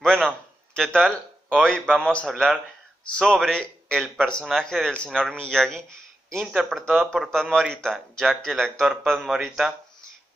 Bueno, ¿qué tal? Hoy vamos a hablar sobre el personaje del señor Miyagi interpretado por Pat Morita, ya que el actor Pat Morita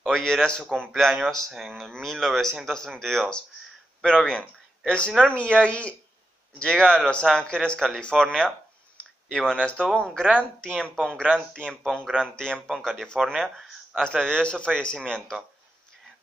hoy era su cumpleaños en 1932. Pero bien, el señor Miyagi llega a Los Ángeles, California, y bueno, estuvo un gran tiempo, un gran tiempo, un gran tiempo en California hasta el día de su fallecimiento.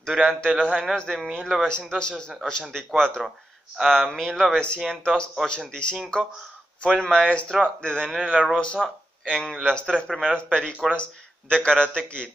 Durante los años de 1984 a 1985 fue el maestro de Daniel LaRusso en las tres primeras películas de Karate Kid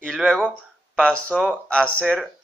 y luego pasó a ser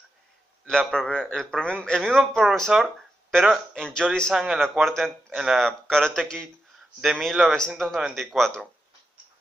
el, mismo profesor pero en Jolly-san en la cuarta en la Karate Kid de 1994.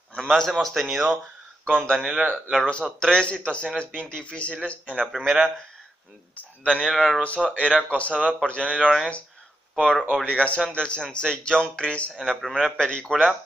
Además hemos tenido con Daniela LaRusso tres situaciones bien difíciles. En la primera, Daniela LaRusso era acosada por Johnny Lawrence por obligación del sensei John Chris en la primera película.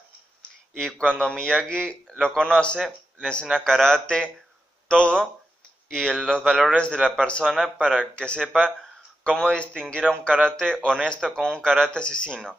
Y cuando Miyagi lo conoce, le enseña karate, todo y los valores de la persona para que sepa cómo distinguir a un karate honesto con un karate asesino.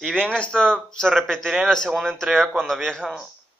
Y bien, esto se repetiría en la segunda entrega cuando viajan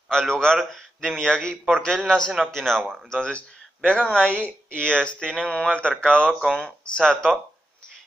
al lugar de Miyagi porque él nace en Okinawa. Entonces, viajan ahí y tienen un altercado con Sato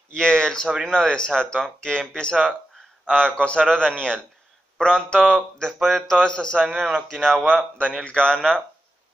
y el sobrino de Sato que empieza a acosar a Daniel. Pronto, después de toda esta años en Okinawa, Daniel gana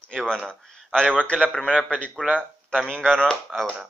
y bueno, al igual que la primera película, también ganó ahora.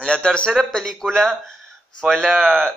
La tercera película fue la,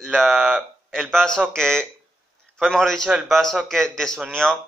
la el vaso que fue mejor dicho el vaso que desunió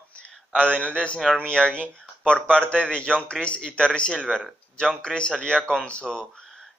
a Daniel del señor Miyagi por parte de John Chris y Terry Silver. John Chris salía con su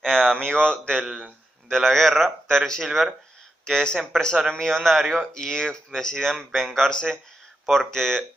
eh, amigo del, de la guerra, Terry Silver, que es empresario millonario y deciden vengarse porque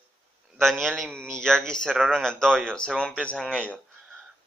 Daniel y Miyagi cerraron el dojo, según piensan ellos.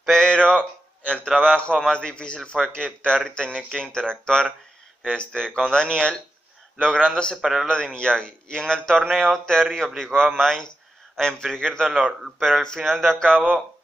Pero el trabajo más difícil fue que Terry tenía que interactuar este, con Daniel logrando separarlo de Miyagi. Y en el torneo Terry obligó a Mike a infligir dolor, pero al final de cabo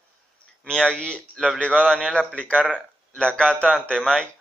Miyagi le obligó a Daniel a aplicar la kata ante Mike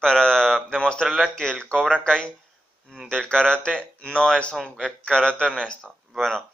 para demostrarle que el Cobra Kai del karate no es un karate honesto. Bueno,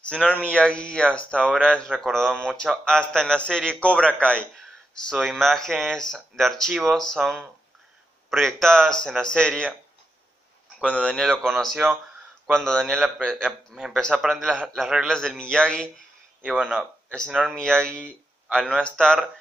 señor Miyagi hasta ahora es recordado mucho, hasta en la serie Cobra Kai. Sus imágenes de archivos son proyectadas en la serie cuando Daniel lo conoció, cuando Daniel eh, empezó a aprender las, reglas del Miyagi. Y bueno, el señor Miyagi, al no estar,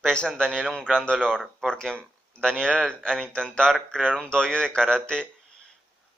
pesa en Daniel un gran dolor, porque Daniel al, intentar crear un dojo de karate,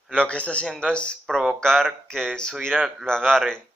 lo que está haciendo es provocar que su ira lo agarre,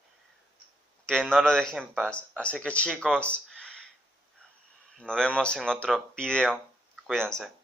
que no lo deje en paz. Así que chicos, nos vemos en otro video. Cuídense.